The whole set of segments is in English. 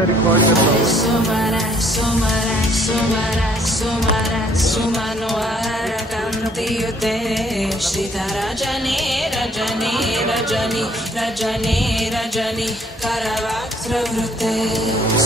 Sumara, Sumara, Sumara, Sumara, Sumanohara Kantiyute Sita Rajani, Rajani, Rajani, Rajani, Rajani Karavatra Vrute.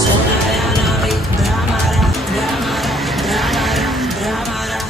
Sunayanavi Brahmara, Brahmara, Brahmara,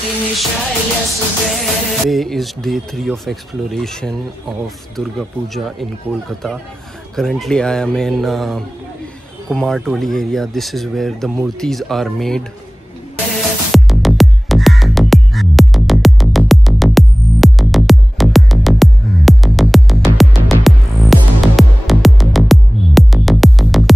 Today is day three of exploration of Durga Puja in Kolkata. Currently, I am in uh, Kumar Toli area. This is where the murtis are made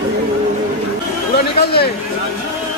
¡Puro alcalde!